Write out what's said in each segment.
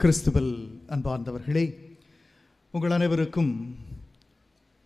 கிறிஸ்துவல் அன்பார்ந்தவர்களே உங்கள் அனைவருக்கும்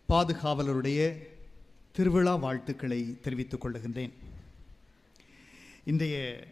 பாதுகாவலருடைய திருவிழா வாழ்த்துக்களை தெரிவித்துக் கொள்ளுகின்றேன் இன்றைய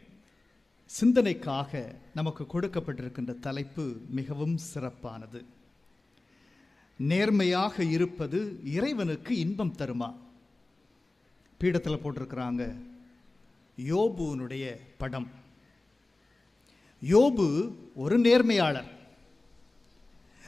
சிந்தனைக்காக நமக்கு கொடுக்கப்பட்டிருக்கின்ற தலைப்பு மிகவும் சிறப்பானது. நேர்மையாக இருப்பது இறைவனுக்கு இன்பம் தருமா? பீடத்தில் போட்டிருக்கிறாங்க யோபுனுடைய படம். யோபு ஒரு நேர்மையாளர்.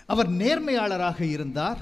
அவர் நேர்மையாளராக இருந்தார்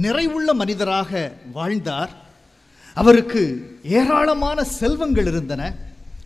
நிறைவுள்ள மனிதராக வாழ்ந்தார். அவருக்கு ஏராளமான செல்வங்கள் இருந்தன.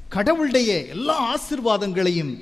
கடவுளுடைய எல்லா ஆசிர்வாதங்களையும்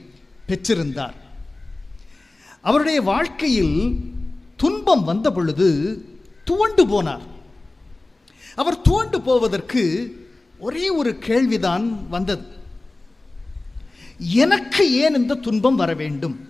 பெற்றிருந்தார். அவருடைய வாழ்க்கையில் துன்பம் வந்த பொழுது துவண்டு போனார். அவர் துவண்டு போவதற்கு ஒரே ஒரு கேள்விதான் வந்தது. எனக்கு ஏன் இந்த துன்பம் வர வேண்டும்?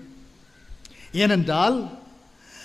ஏனென்றால்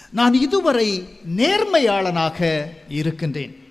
நான் இதுவரை நேர்மையாளனாக இருக்கின்றேன்.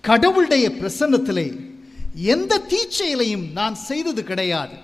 கடவுளுடைய பிரசன்னத்திலே எந்த தீச்செயலையும் நான் செய்தது கிடையாது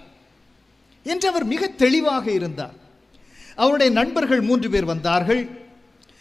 என்று அவர் மிக தெளிவாக இருந்தார். அவருடைய நண்பர்கள் மூன்று பேர் வந்தார்கள்.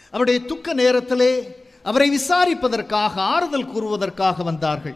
அவருடைய துக்க நேரத்திலே அவரை விசாரிப்பதற்காக ஆறுதல் கூறுவதற்காக வந்தார்கள்.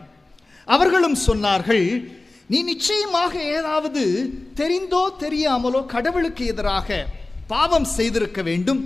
அவர்களும் சொன்னார்கள் நீ நிச்சயமாக ஏதாவது தெரிந்தோ தெரியாமலோ கடவுளுக்கு எதிராக பாவம் செய்திருக்க வேண்டும்.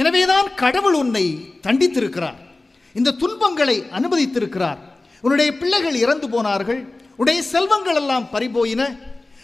எனவேதான் கடவுள் உன்னை தண்டித்திருக்கிறார். இந்த துன்பங்களை அனுமதித்திருக்கிறார். உன்னுடைய பிள்ளைகள் இறந்து போனார்கள். உன்னுடைய செல்வங்கள் எல்லாம் பறிபோயின.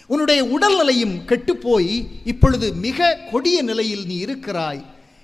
உன்னுடைய உடல்நிலையும் கெட்டுப்போய் இப்பொழுது மிக கொடிய நிலையில் நீ இருக்கிறாய்.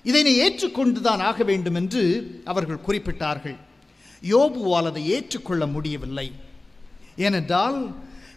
இதை நீ ஏற்றுக்கொண்டுதான் ஆக வேண்டும் என்று அவர்கள் குறிப்பிட்டார்கள். யோபுவால் அதை ஏற்றுக்கொள்ள முடியவில்லை. ஏனென்றால்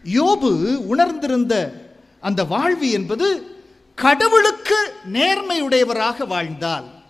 யோபு உணர்ந்திருந்த அந்த வாழ்வு என்பது கடவுளுக்கு நேர்மையுடையவராக வாழ்ந்தால்.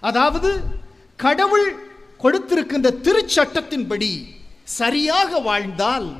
அதாவது கடவுள் கொடுத்திருக்கின்ற திருச்சட்டத்தின்படி சரியாக வாழ்ந்தால்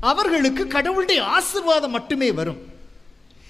அவர்களுக்கு கடவுளுடைய ஆசிர்வாதம் மட்டுமே வரும்.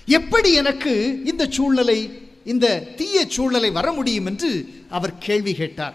எப்படி எனக்கு இந்த சூழ்நிலை இந்த தீய சூழ்நிலை வர முடியும் என்று அவர் கேள்வி கேட்டார்.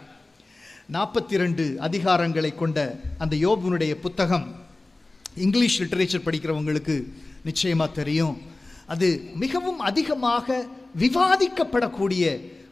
நாற்பத்தி ரெண்டு அதிகாரங்களை கொண்ட அந்த யோபுனுடைய புத்தகம் இங்கிலீஷ் லிட்டரேச்சர் படிக்கிறவங்களுக்கு நிச்சயமாக தெரியும். அது மிகவும் அதிகமாக விவாதிக்கப்படக்கூடிய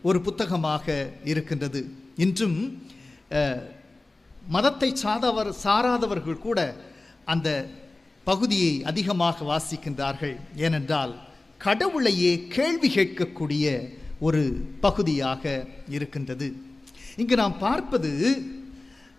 ஒரு புத்தகமாக இருக்கின்றது. இன்றும் மதத்தை சாதவர் சாராதவர்கள் கூட அந்த பகுதியை அதிகமாக வாசிக்கின்றார்கள். ஏனென்றால் கடவுளையே கேள்வி கேட்கக்கூடிய ஒரு பகுதியாக இருக்கின்றது. இங்கு நாம் பார்ப்பது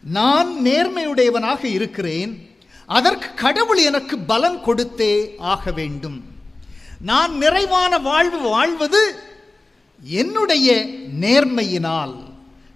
நான் நேர்மையுடையவனாக இருக்கிறேன் அதற்கு கடவுள் எனக்கு பலன் கொடுத்தே ஆக வேண்டும். நான் நிறைவான வாழ்வு வாழ்வது என்னுடைய நேர்மையினால்.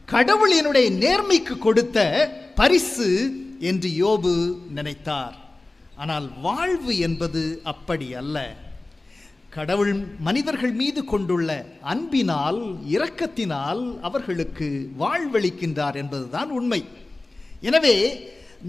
கடவுள் என்னுடைய நேர்மைக்கு கொடுத்த பரிசு என்று யோபு நினைத்தார். ஆனால் வாழ்வு என்பது அப்படி அல்ல. கடவுள் மனிதர்கள் மீது கொண்டுள்ள அன்பினால் இரக்கத்தினால் அவர்களுக்கு வாழ்வளிக்கின்றார் என்பதுதான் உண்மை. எனவே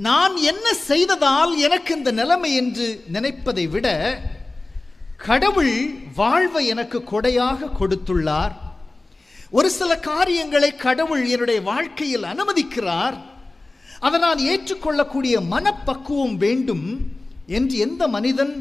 நான் என்ன செய்ததால் எனக்கு இந்த நிலைமை என்று நினைப்பதை விட கடவுள் வாழ்வை எனக்கு கொடையாக கொடுத்துள்ளார். ஒரு சில காரியங்களை கடவுள் என்னுடைய வாழ்க்கையில் அனுமதிக்கிறார். அதை நான் ஏற்றுக்கொள்ளக்கூடிய மனப்பக்குவம் வேண்டும் என்று எந்த மனிதன்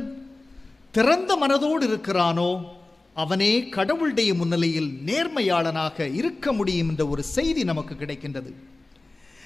திறந்த மனதோடு இருக்கிறானோ அவனே கடவுளுடைய முன்னிலையில் நேர்மையாளனாக இருக்க முடியும் என்ற ஒரு செய்தி நமக்கு கிடைக்கின்றது.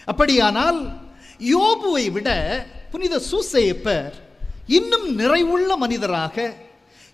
அப்படியானால் யோபுவை விட புனித சூசையப்பர் இன்னும் நிறைவுள்ள மனிதராக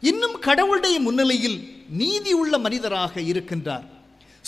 இன்னும் கடவுளுடைய முன்னிலையில் நீதி உள்ள மனிதராக இருக்கின்றார்.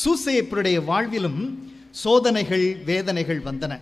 சூசையப்பருடைய வாழ்விலும் சோதனைகள் வேதனைகள் வந்தன.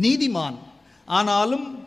நீதிமான் ஆனாலும்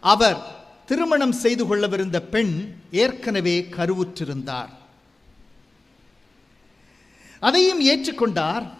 அவர் திருமணம் செய்து கொள்ளவிருந்த பெண் ஏற்கனவே கருவுற்றிருந்தார். அதையும் ஏற்றுக்கொண்டார்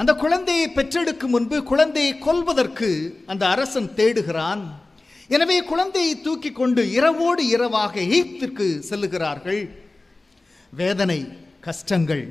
அந்த குழந்தையை பெற்றெடுக்கும் முன்பு குழந்தையை கொல்வதற்கு அந்த அரசன் தேடுகிறான். எனவே குழந்தையை தூக்கி கொண்டு இரவோடு இரவாக எகிப்திற்கு செல்லுகிறார்கள். வேதனை கஷ்டங்கள்.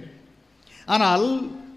ஆனால்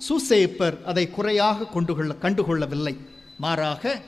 சூசேப்பர் அதை குறையாக கொண்டு கொள்ள கண்டுகொள்ளவில்லை. மாறாக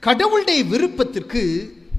கடவுளுடைய விருப்பத்திற்கு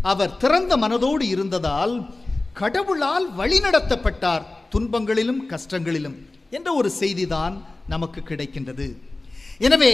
அவர் திறந்த மனதோடு இருந்ததால் கடவுளால் வழிநடத்தப்பட்டார். துன்பங்களிலும் கஷ்டங்களிலும். என்ற ஒரு செய்திதான் நமக்கு கிடைக்கின்றது. எனவே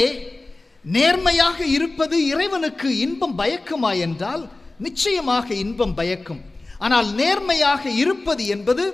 நேர்மையாக இருப்பது இறைவனுக்கு இன்பம் பயக்குமா என்றால் நிச்சயமாக இன்பம் பயக்கும். ஆனால் நேர்மையாக இருப்பது என்பது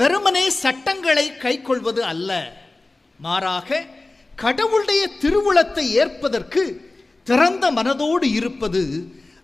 வெறுமனே சட்டங்களை கைக்கொள்வது அல்ல. மாறாக கடவுளுடைய திருவுளத்தை ஏற்பதற்கு திறந்த மனதோடு இருப்பது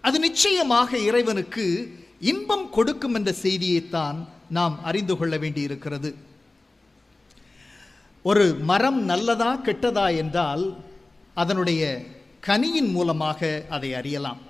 அது நிச்சயமாக இறைவனுக்கு இன்பம் கொடுக்கும் என்ற செய்தியைத்தான் நாம் அறிந்து கொள்ள வேண்டியிருக்கிறது. ஒரு மரம் நல்லதா கெட்டதா என்றால் அதனுடைய கனியின் மூலமாக அதை அறியலாம்.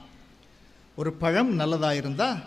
ஒரு பழம் நல்லதாக இருந்தால்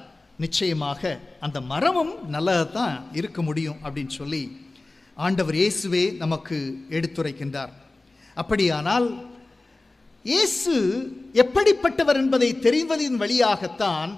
நிச்சயமாக அந்த மரமும் நல்லதாக தான் இருக்க முடியும் அப்படின்னு சொல்லி ஆண்டவர் இயேசுவே நமக்கு எடுத்துரைக்கின்றார். அப்படியானால் இயேசு எப்படிப்பட்டவர் என்பதை தெரிவதின் வழியாகத்தான்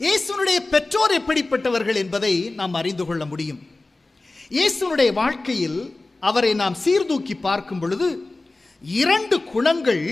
இயேசுனுடைய பெற்றோர் எப்படிப்பட்டவர்கள் என்பதை நாம் அறிந்து கொள்ள முடியும். இயேசுனுடைய வாழ்க்கையில் அவரை நாம் சீர்தூக்கி பார்க்கும் பொழுது இரண்டு குணங்கள்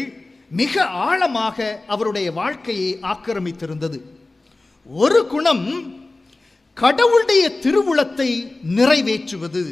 மிக ஆழமாக அவருடைய வாழ்க்கையை ஆக்கிரமித்திருந்தது. ஒரு குணம் கடவுளுடைய திருவுளத்தை நிறைவேற்றுவது.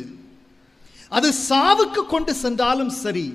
அது சாவுக்கு கொண்டு சென்றாலும் சரி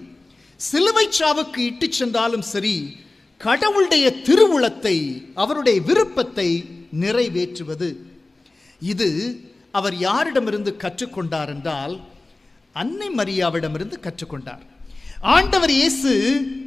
சிலுவை சாவுக்கு இட்டு சென்றாலும் சரி கடவுளுடைய திருவுளத்தை அவருடைய விருப்பத்தை நிறைவேற்றுவது. இது அவர் யாரிடமிருந்து கற்றுக்கொண்டார் என்றால் அன்னை மரியாவிடமிருந்து கற்றுக்கொண்டார். ஆண்டவர் இயேசு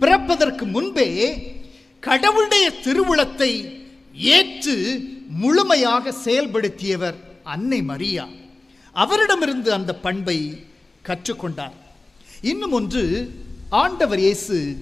பிறப்பதற்கு முன்பே கடவுளுடைய திருவுளத்தை ஏற்று முழுமையாக செயல்படுத்தியவர் அன்னை மரியா. அவரிடமிருந்து அந்த பண்பை கற்றுக்கொண்டார். இன்னும் ஒன்று ஆண்டவர் இயேசு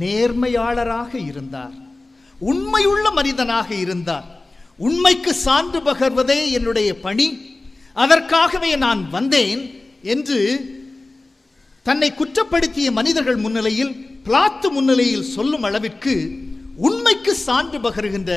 நேர்மையாளராக இருந்தார். உண்மையுள்ள மனிதனாக இருந்தார். உண்மைக்கு சான்று பகர்வதே என்னுடைய பணி. அதற்காகவே நான் வந்தேன். என்று தன்னை குற்றப்படுத்திய மனிதர்கள் முன்னிலையில் பிளாத்து முன்னிலையில் சொல்லும் அளவிற்கு உண்மைக்கு சான்று பகருகின்ற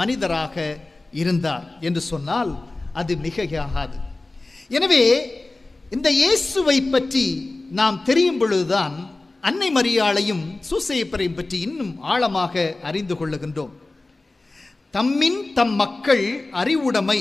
மனிதராக இருந்தார் என்று சொன்னால் அது மிகையாகாது. எனவே இந்த இயேசுவை பற்றி நாம் தெரியும் பொழுதுதான் அன்னை மரியாளையும் சூசையப்பரையும் பற்றி இன்னும் ஆழமாக அறிந்து கொள்ளுகின்றோம். தம்மின் தம் மக்கள் அறிவுடைமை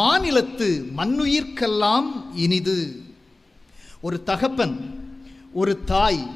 மாநிலத்து மண்ணுயிர்க்கெல்லாம் இனிது. ஒரு தகப்பன் ஒரு தாய்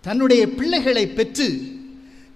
தன்னுடைய பிள்ளைகளை பெற்று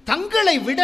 தங்களை விட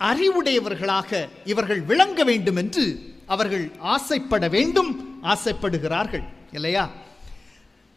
அறிவுடையவர்களாக இவர்கள் விளங்க வேண்டும் என்று அவர்கள் ஆசைப்பட வேண்டும் ஆசைப்படுகிறார்கள். இல்லையா?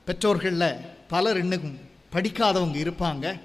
பெற்றோர்களில் பலர் இன்னும் படிக்காதவங்க இருப்பாங்க.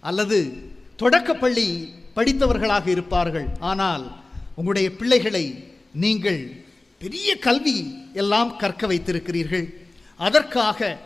அல்லது தொடக்கப்பள்ளி படித்தவர்களாக இருப்பார்கள். ஆனால் உங்களுடைய பிள்ளைகளை நீங்கள் பெரிய கல்வி எல்லாம் கற்க வைத்திருக்கிறீர்கள். அதற்காக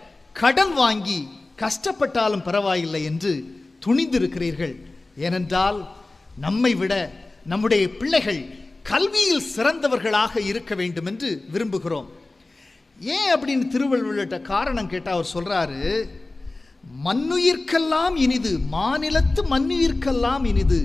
கடன் வாங்கி கஷ்டப்பட்டாலும் பரவாயில்லை என்று துணிந்திருக்கிறீர்கள். ஏனென்றால் நம்மை விட நம்முடைய பிள்ளைகள் கல்வியில் சிறந்தவர்களாக இருக்க வேண்டும் என்று விரும்புகிறோம். ஏன் அப்படின்னு திருவள்ளுவர்கிட்ட காரணம் கேட்டால் அவர் சொல்றாரு மண்ணுயிர்க்கெல்லாம் இனிது மாநிலத்து மண்ணுயிர்க்கெல்லாம் இனிது.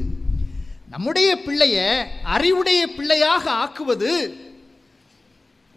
நம்முடைய பிள்ளைய அறிவுடைய பிள்ளையாக ஆக்குவது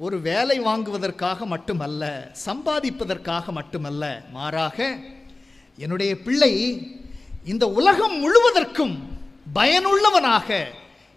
ஒரு வேலை வாங்குவதற்காக மட்டுமல்ல சம்பாதிப்பதற்காக மட்டுமல்ல மாறாக என்னுடைய பிள்ளை இந்த உலகம் முழுவதற்கும் பயனுள்ளவனாக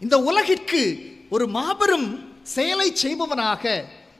இந்த உலகிற்கு ஒரு மாபெரும் செயலை செய்பவனாக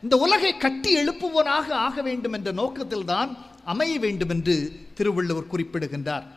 இந்த உலகை கட்டி எழுப்புவனாக ஆக வேண்டும் என்ற நோக்கத்தில் தான் அமைய வேண்டும் என்று திருவள்ளுவர் குறிப்பிடுகின்றார்.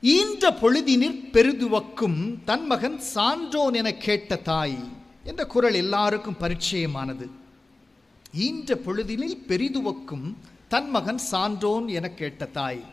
ஈன்ற பொழுதினிற் பெருதுவக்கும் தன் மகன் சான்றோன் என கேட்ட தாய் என்ற குரல் எல்லாருக்கும் பரிச்சயமானது. ஈன்ற பொழுதினில் பெரிதுவக்கும் தன் மகன் சான்றோன் என கேட்ட தாய்.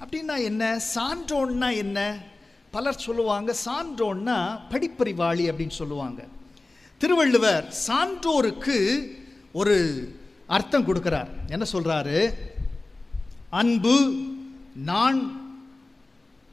அப்படின்னா என்ன? சான்றோன்னா என்ன? பலர் சொல்லுவாங்க சான்றோன்னா படிப்பறிவாளி அப்படின்னு சொல்லுவாங்க. திருவள்ளுவர் சான்றோருக்கு ஒரு அர்த்தம் கொடுக்கிறார். என்ன சொல்றாரு? அன்பு நான்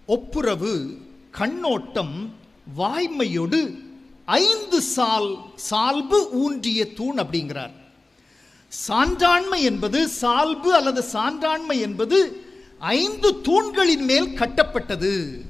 ஒப்புரவு கண்ணோட்டம் வாய்மையோடு ஐந்து சால் சால்பு ஊன்றிய தூண் அப்படிங்கிறார். சான்றாண்மை என்பது சால்பு அல்லது சான்றாண்மை என்பது ஐந்து தூண்களின் மேல் கட்டப்பட்டது.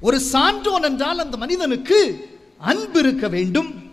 ஒரு சான்றோன் என்றால் அந்த மனிதனுக்கு அன்பு இருக்க வேண்டும்.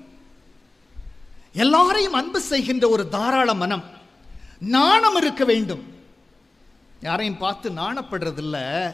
எல்லாரையும் அன்பு செய்கின்ற ஒரு தாராள மனம் நாணம் இருக்க வேண்டும். யாரையும் பார்த்து நாணப்படுறதில்ல.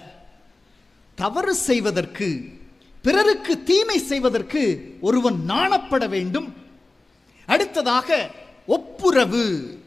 தவறு செய்வதற்கு பிறருக்கு தீமை செய்வதற்கு ஒருவன் நாணப்பட வேண்டும். அடுத்ததாக ஒப்புரவு.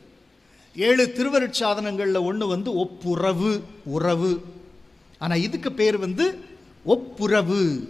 ஏழு திருவருட்சாதனங்களில் ஒன்று வந்து ஒப்புரவு உறவு. ஆனால் இதுக்கு பேர் வந்து ஒப்புரவு.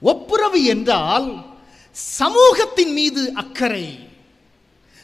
ஒப்புரவு என்றால் சமூகத்தின் மீது அக்கறை.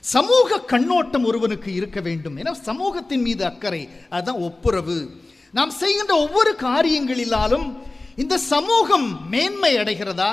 சமூக கண்ணோட்டம் ஒருவனுக்கு இருக்க வேண்டும். என சமூகத்தின் மீது அக்கறை. அதுதான் ஒப்புரவு. நாம் செய்கின்ற ஒவ்வொரு காரியங்களிலாலும் இந்த சமூகம் மேன்மை அடைகிறதா?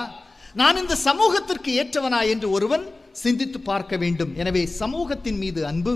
நான் இந்த சமூகத்திற்கு ஏற்றவனா என்று ஒருவன் சிந்தித்து பார்க்க வேண்டும். எனவே சமூகத்தின் மீது அன்பு.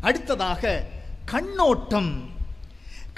அடுத்ததாக கண்ணோட்டம்.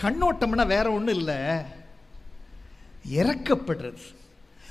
கண்ணோட்டம்னா வேற ஒன்றும் இல்லை. இறக்கப்படுறது.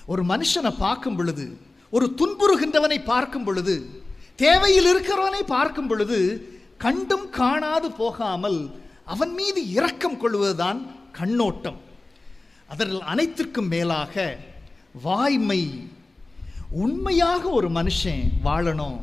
ஒரு மனுஷனை பார்க்கும் பொழுது ஒரு துன்புறுகின்றவனை பார்க்கும் பொழுது தேவையில் இருக்கிறவனை பார்க்கும் பொழுது கண்டும் காணாது போகாமல் அவன் மீது இரக்கம் கொள்வதுதான் கண்ணோட்டம். அதில் அனைத்திற்கும் மேலாக வாய்மை உண்மையாக ஒரு மனுஷன் வாழணும்.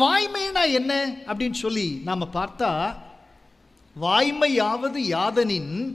வாய்மைனா என்ன அப்படின்னு சொல்லி நாம் பார்த்தா வாய்மையாவது யாதனின்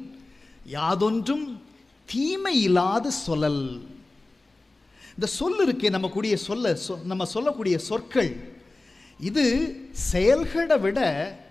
யாதொன்றும் தீமை இல்லாத சொல்லல். இந்த சொல் இருக்கே நம்ம கூடிய சொல்ல சொ- நம்ம சொல்லக்கூடிய சொற்கள். இது செயல்களை விட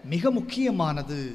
மிக முக்கியமானது.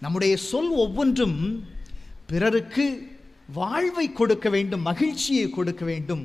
நம்முடைய சொல் ஒவ்வொன்றும் பிறருக்கு வாழ்வை கொடுக்க வேண்டும் மகிழ்ச்சியை கொடுக்க வேண்டும்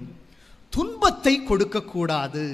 துன்பத்தை கொடுக்கக்கூடாது.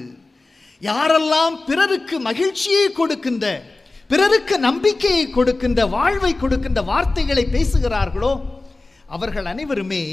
யாரெல்லாம் பிறருக்கு மகிழ்ச்சியை கொடுக்கின்ற பிறருக்கு நம்பிக்கையை கொடுக்கின்ற வாழ்வை கொடுக்கின்ற வார்த்தைகளை பேசுகிறார்களோ அவர்கள் அனைவருமே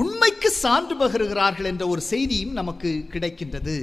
உண்மைக்கு சான்று பகருகிறார்கள் என்ற ஒரு செய்தியும் நமக்கு கிடைக்கின்றது.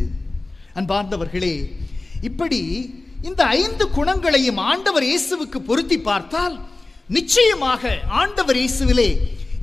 அன்பார்ந்தவர்களே இப்படி இந்த ஐந்து குணங்களையும் ஆண்டவர் இயேசுவுக்கு பொருத்தி பார்த்தால் நிச்சயமாக ஆண்டவர் இயேசுவிலே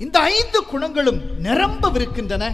இந்த ஐந்து குணங்களும் நிரம்பவிருக்கின்றன.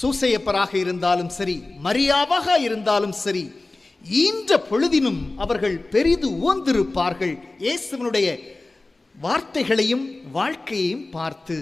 சூசையப்பராக இருந்தாலும் சரி மரியாவாக இருந்தாலும் சரி ஈன்ற பொழுதினும் அவர்கள் பெரிது ஓந்திருப்பார்கள் இயேசுவனுடைய வார்த்தைகளையும் வாழ்க்கையையும் பார்த்து.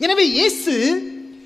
எனவே இயேசு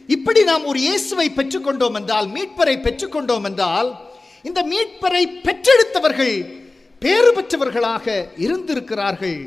இப்படி நாம் ஒரு இயேசுவை பெற்றுக்கொண்டோம் என்றால் மீட்பரை பெற்றுக்கொண்டோம் என்றால் இந்த மீட்பரை பெற்றெடுத்தவர்கள் பேறு பெற்றவர்களாக இருந்திருக்கிறார்கள்.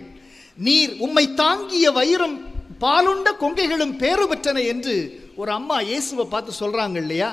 நீர் உம்மை தாங்கிய வயிறும் பாலுண்ட கொங்கைகளும் பேறு பெற்றன என்று ஒரு அம்மா இயேசுவை பார்த்து சொல்றாங்க இல்லையா?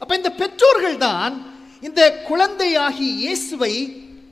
அப்ப இந்த பெற்றோர்கள் தான் இந்த குழந்தையாகி இயேசுவை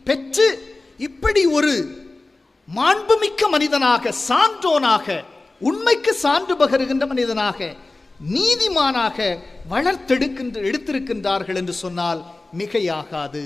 பெற்று இப்படி ஒரு மாண்புமிக்க மனிதனாக சான்றோனாக உண்மைக்கு சான்று பகருகின்ற மனிதனாக நீதிமானாக வளர்த்தெடுக்கின்ற எடுத்திருக்கின்றார்கள் என்று சொன்னால் மிகையாகாது.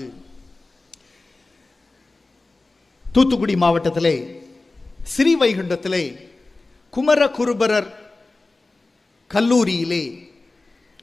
தூத்துக்குடி மாவட்டத்திலே ஸ்ரீவைகுண்டத்திலே குமரகுருபரர் கல்லூரியிலே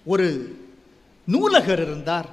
ஒரு நூலகர் இருந்தார்.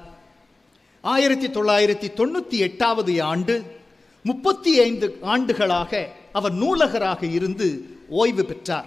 ஆயிரத்தி தொள்ளாயிரத்தி தொண்ணூற்றி எட்டாவது ஆண்டு முப்பத்தி ஐந்து ஆண்டுகளாக அவர் நூலகராக இருந்து ஓய்வு பெற்றார்.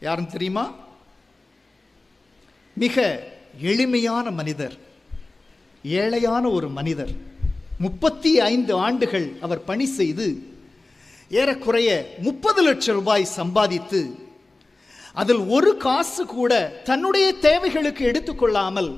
யாரும் தெரியுமா? மிக எளிமையான மனிதர் ஏழையான ஒரு மனிதர். முப்பத்தி ஐந்து ஆண்டுகள் அவர் பணி செய்து ஏறக்குறைய முப்பது லட்சம் ரூபாய் சம்பாதித்து அதில் ஒரு காசு கூட தன்னுடைய தேவைகளுக்கு எடுத்துக்கொள்ளாமல்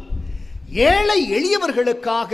ஏழை எளியவர்களுக்காக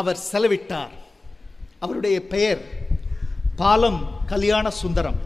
அவர் செலவிட்டார். அவருடைய பெயர் பாலம் கல்யாண சுந்தரம்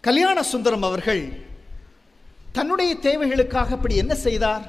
கல்யாண சுந்தரம் அவர்கள் தன்னுடைய தேவைகளுக்காக அப்படி என்ன செய்தார்?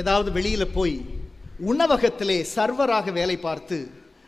ஏதாவது வெளியில் போய் உணவகத்திலே சர்வராக வேலை பார்த்து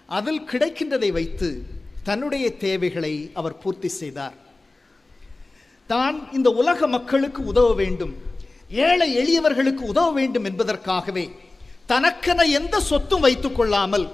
அதில் கிடைக்கின்றதை வைத்து தன்னுடைய தேவைகளை அவர் பூர்த்தி செய்தார். தான் இந்த உலக மக்களுக்கு உதவ வேண்டும் ஏழை எளியவர்களுக்கு உதவ வேண்டும் என்பதற்காகவே தனக்கென எந்த சொத்தும் வைத்துக் கொள்ளாமல்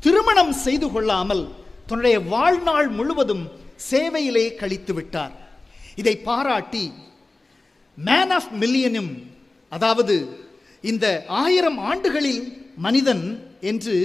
திருமணம் செய்து கொள்ளாமல் தன்னுடைய வாழ்நாள் முழுவதும் சேவையிலே கழித்து விட்டார். இதை பாராட்டி மேன் ஆஃப் மில்லியனும் அதாவது இந்த ஆயிரம் ஆண்டுகளில் மனிதன் என்று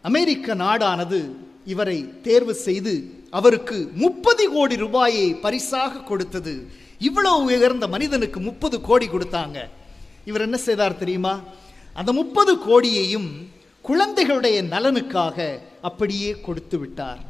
அமெரிக்க நாடானது இவரை தேர்வு செய்து அவருக்கு முப்பது கோடி ரூபாயை பரிசாக கொடுத்தது. இவ்வளவு உயர்ந்த மனிதனுக்கு முப்பது கோடி கொடுத்தாங்க. இவர் என்ன செய்தார் தெரியுமா? அந்த முப்பது கோடியையும் குழந்தைகளுடைய நலனுக்காக அப்படியே கொடுத்து விட்டார்.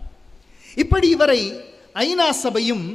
இப்படி இவரை ஐநா சபையும்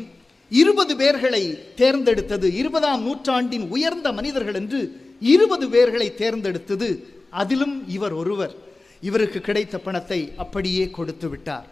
இருபது பேர்களை தேர்ந்தெடுத்தது. இருபதாம் நூற்றாண்டின் உயர்ந்த மனிதர்கள் என்று இருபது பேர்களை தேர்ந்தெடுத்தது அதிலும் இவர் ஒருவர். இவருக்கு கிடைத்த பணத்தை அப்படியே கொடுத்து விட்டார்.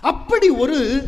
அப்படி ஒரு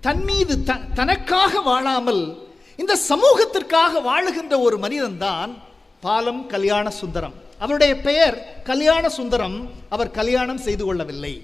தன் மீது த- தனக்காக வாழாமல் இந்த சமூகத்திற்காக வாழுகின்ற ஒரு மனிதன்தான் பாலம் கல்யாண சுந்தரம். அவருடைய பெயர் கல்யாண சுந்தரம். அவர் கல்யாணம் செய்து கொள்ளவில்லை.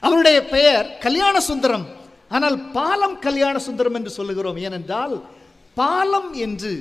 அவருடைய பெயர் கல்யாண சுந்தரம். ஆனால் பாலம் கல்யாண சுந்தரம் என்று சொல்லுகிறோம். ஏனென்றால் பாலம் என்று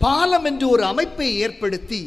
பாலம் என்று ஒரு அமைப்பை ஏற்படுத்தி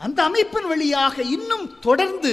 அந்த அமைப்பின் வழியாக இன்னும் தொடர்ந்து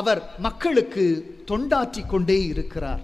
அவர் மக்களுக்கு தொண்டாற்றி கொண்டே இருக்கிறார்.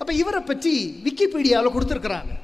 அப்ப இவரை பற்றி விக்கிபீடியாவில் கொடுத்துருக்குறாங்க.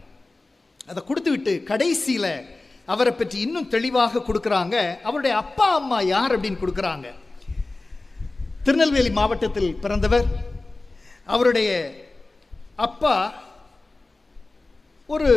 அதை கொடுத்து விட்டு கடைசியில் அவரை பற்றி இன்னும் தெளிவாக கொடுக்குறாங்க. அவருடைய அப்பா அம்மா யார் அப்படின்னு கொடுக்குறாங்க. திருநெல்வேலி மாவட்டத்தில் பிறந்தவர் அவருடைய அப்பா ஒரு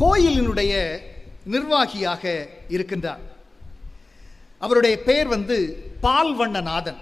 கோயிலினுடைய நிர்வாகியாக இருக்கின்றார். அவருடைய பெயர் வந்து பால்வண்ணநாதன்.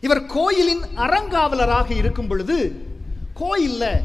இவர் கோயிலின் அறங்காவலராக இருக்கும் பொழுது கோயிலில்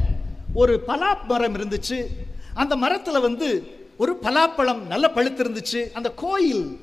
ஒரு பலா மரம் இருந்துச்சு. அந்த மரத்தில் வந்து ஒரு பலாப்பழம் நல்ல பழுத்து இருந்துச்சு அந்த கோயில்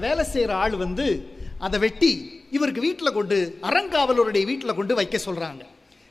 வேலை செய்கிற ஆள் வந்து அதை வெட்டி இவருக்கு வீட்டில் கொண்டு அறங்காவலருடைய வீட்டில் கொண்டு வைக்க சொல்கிறாங்க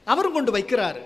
அவரும் கொண்டு வைக்கிறாரு.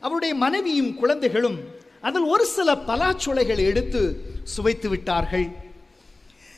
அவருடைய மனைவியும் குழந்தைகளும் அதில் ஒரு சில பலாச்சுளைகளை எடுத்து சுவைத்து விட்டார்கள்.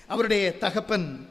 அவருடைய தகப்பன்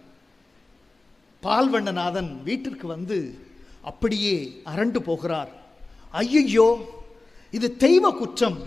பால்வண்ணநாதன் வீட்டிற்கு வந்து அப்படியே அரண்டு போகிறார். ஐயையோ இது தெய்வ குற்றம்.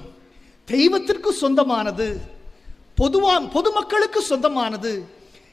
தெய்வத்திற்கு சொந்தமானது பொதுவான் பொதுமக்களுக்கு சொந்தமானது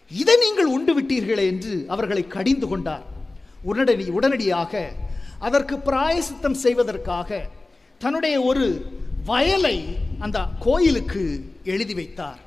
இதை நீங்கள் உண்டு விட்டீர்களே என்று அவர்களை கடிந்து கொண்டார். உடனடி உடனடியாக அதற்கு பிராயசித்தம் செய்வதற்காக தன்னுடைய ஒரு வயலை அந்த கோயிலுக்கு எழுதி வைத்தார்.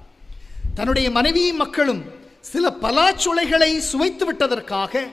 தன்னுடைய மனைவியும் மக்களும் சில பலாச்சுளைகளை சுவைத்து விட்டதற்காக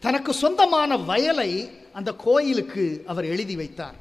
தனக்கு சொந்தமான வயலை அந்த கோயிலுக்கு அவர் எழுதி வைத்தார்.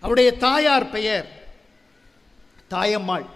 அவருடைய தாயார் பெயர் தாயம்மாள்.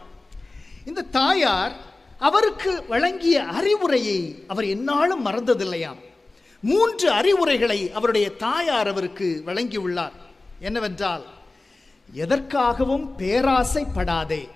இந்த தாயார் அவருக்கு வழங்கிய அறிவுரையை அவர் என்னாலும் மறந்ததில்லையாம். மூன்று அறிவுரைகளை அவருடைய தாயார் அவருக்கு வழங்கியுள்ளார். என்னவென்றால் எதற்காகவும் பேராசைப்படாதே.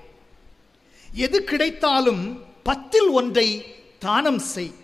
எது கிடைத்தாலும் பத்தில் ஒன்றை தானம் செய்.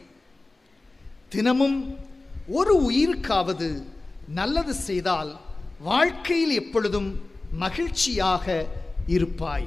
தினமும் ஒரு உயிருக்காவது நல்லது செய்தால் வாழ்க்கையில் எப்பொழுதும் மகிழ்ச்சியாக இருப்பாய்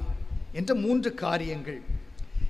என்ற மூன்று காரியங்கள்.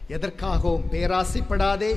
எதற்காகவும் பேராசைப்படாதே.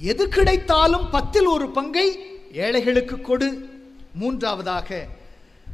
எது கிடைத்தாலும் பத்தில் ஒரு பங்கை ஏழைகளுக்கு கொடு. மூன்றாவதாக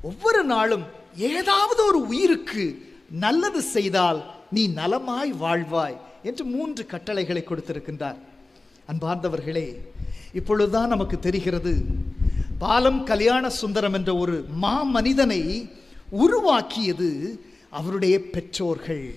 ஒவ்வொரு நாளும் ஏதாவது ஒரு உயிருக்கு நல்லது செய்தால் நீ நலமாய் வாழ்வாய் என்று மூன்று கட்டளைகளை கொடுத்திருக்கின்றார். அன்பார்ந்தவர்களே இப்பொழுதுதான் நமக்கு தெரிகிறது பாலம் கல்யாண சுந்தரம் என்ற ஒரு மா மனிதனை உருவாக்கியது அவருடைய பெற்றோர்கள்.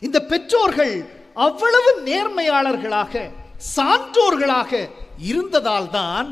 இந்த பெற்றோர்கள் அவ்வளவு நேர்மையாளர்களாக சான்றோர்களாக இருந்ததால் தான்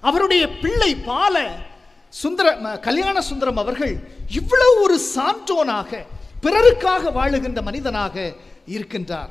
அவருடைய பிள்ளை பால சுந்தர கல்யாண சுந்தரம் அவர்கள் இவ்வளவு ஒரு சான்றோனாக பிறருக்காக வாழுகின்ற மனிதனாக இருக்கின்றார்.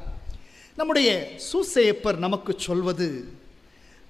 நம்முடைய சூசேப்பர் நமக்கு சொல்வது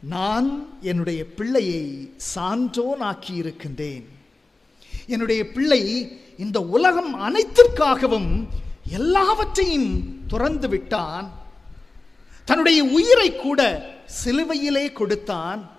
நான் என்னுடைய பிள்ளையை சான்றோனாக்கி இருக்கின்றேன் என்னுடைய பிள்ளை இந்த உலகம் அனைத்திற்காகவும் எல்லாவற்றையும் துறந்து விட்டான். தன்னுடைய உயிரை கூட சிலுவையிலே கொடுத்தான்.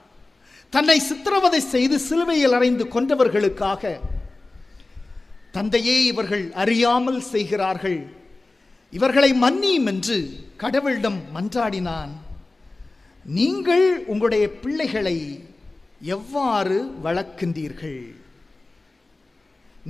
தன்னை சித்திரவதை செய்து சிலுவையில் அறைந்து கொண்டவர்களுக்காக தந்தையே இவர்கள் அறியாமல் செய்கிறார்கள். இவர்களை மன்னியும் என்று கடவுளிடம் மன்றாடினான். நீங்கள் உங்களுடைய பிள்ளைகளை எவ்வாறு வளர்க்கின்றீர்கள்?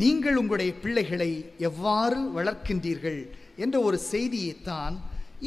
நீங்கள் உங்களுடைய பிள்ளைகளை எவ்வாறு வளர்க்கின்றீர்கள் என்ற ஒரு செய்தியைத்தான்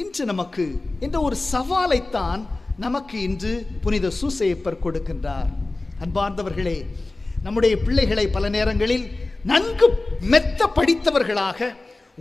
இன்று நமக்கு என்ற ஒரு சவாலைத்தான் நமக்கு இன்று புனித சூசையப்பர் கொடுக்கின்றார். அன்பார்ந்தவர்களே நம்முடைய பிள்ளைகளை பல நேரங்களில் நன்கு மெத்த படித்தவர்களாக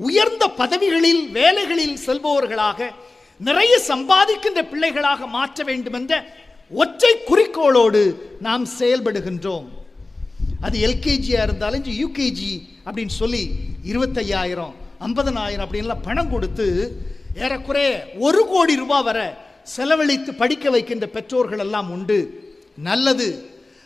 உயர்ந்த பதவிகளில் வேலைகளில் செல்பவர்களாக நிறைய சம்பாதிக்கின்ற பிள்ளைகளாக மாற்ற வேண்டும் என்ற ஒற்றை குறிக்கோளோடு நாம் செயல்படுகின்றோம். அது எல்கேஜியாக இருந்தாலும் யூகேஜி அப்படின்னு சொல்லி இருபத்தையாயிரம் ஐம்பதனாயிரம் அப்படின்லாம் பணம் கொடுத்து ஏறக்குறைய ஒரு கோடி ரூபாய் வர செலவழித்து படிக்க வைக்கின்ற பெற்றோர்கள் எல்லாம் உண்டு. நல்லது.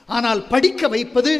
ஆனால் படிக்க வைப்பது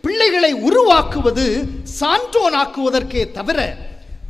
பிள்ளைகளை உருவாக்குவது சான்றோனாக்குவதற்கே தவிர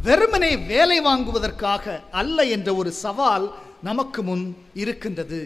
வெறுமனே வேலை வாங்குவதற்காக அல்ல என்ற ஒரு சவால் நமக்கு முன் இருக்கின்றது.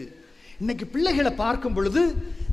இன்னைக்கு பிள்ளைகளை பார்க்கும் பொழுது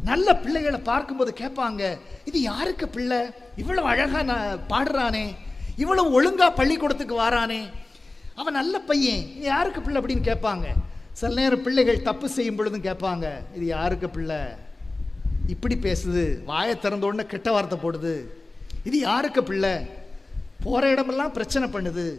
நல்ல பிள்ளைகளை பார்க்கும்போது கேட்பாங்க இது யாருக்கு பிள்ளை? இவ்வளவு அழகா நான் பாடுறானே. இவ்வளவு ஒழுங்கா பள்ளிக்கூடத்துக்கு வாரானே. அவன் நல்ல பையன். யாருக்கு பிள்ளை? அப்படின்னு கேட்பாங்க. சில நேரம் பிள்ளைகள் தப்பு செய்யும் பொழுதும் கேட்பாங்க இது யாருக்கு பிள்ளை? இப்படி பேசுது. வாயை திறந்த உடனே கெட்ட வார்த்தை போடுது. இது யாருக்கு பிள்ளை? போகிற இடமெல்லாம் பிரச்சனை பண்ணுது.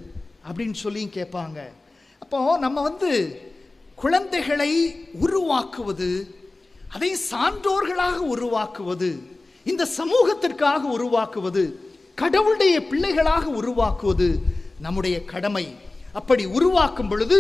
அப்படின்னு சொல்லியும் கேட்பாங்க. அப்போ நம்ம வந்து குழந்தைகளை உருவாக்குவது அதை சான்றோர்களாக உருவாக்குவது இந்த சமூகத்திற்காக உருவாக்குவது கடவுளுடைய பிள்ளைகளாக உருவாக்குவது நம்முடைய கடமை. அப்படி உருவாக்கும் பொழுது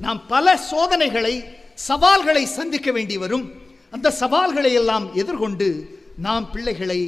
நாம் பல சோதனைகளை சவால்களை சந்திக்க வேண்டி வரும். அந்த சவால்களை எல்லாம் எதிர்கொண்டு நாம் பிள்ளைகளை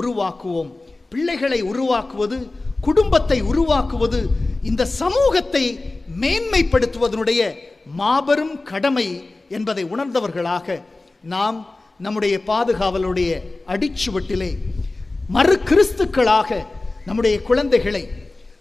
உருவாக்குவோம். பிள்ளைகளை உருவாக்குவது குடும்பத்தை உருவாக்குவது இந்த சமூகத்தை மேன்மைப்படுத்துவதனுடைய மாபெரும் கடமை என்பதை உணர்ந்தவர்களாக நாம் நம்முடைய பாதுகாவலுடைய அடிச்சுவட்டிலே மறு கிறிஸ்துக்களாக நம்முடைய குழந்தைகளை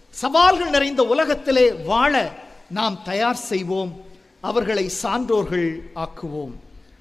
சவால்கள் நிறைந்த உலகத்திலே வாழ நாம் தயார் செய்வோம். அவர்களை சான்றோர்கள் ஆக்குவோம்.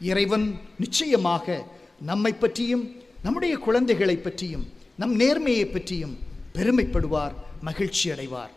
இறைவன் நிச்சயமாக நம்மை பற்றியும் நம்முடைய குழந்தைகளை பற்றியும் நம் நேர்மையை பற்றியும் பெருமைப்படுவார் மகிழ்ச்சி அடைவார்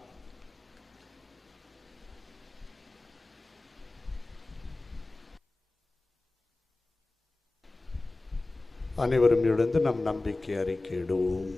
அனைவரும் எழுந்து நம் நம்பிக்கை அறிக்கையிடுவோம்.